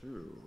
True.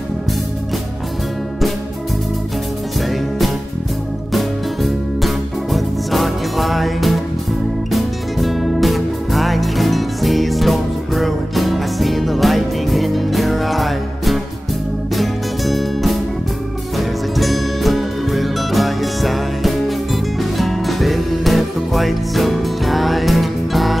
for quite some time. I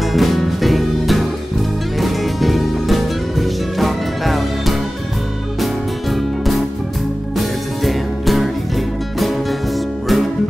think maybe we should talk about there's a damn dirty thing in this room.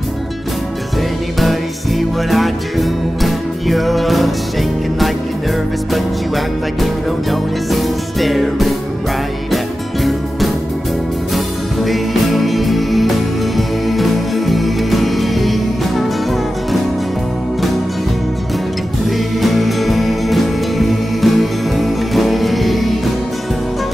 Does anybody see what I do? You're shaking like you're nervous, but you act like you don't notice.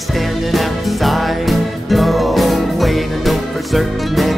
standing outside. No way to know for certain.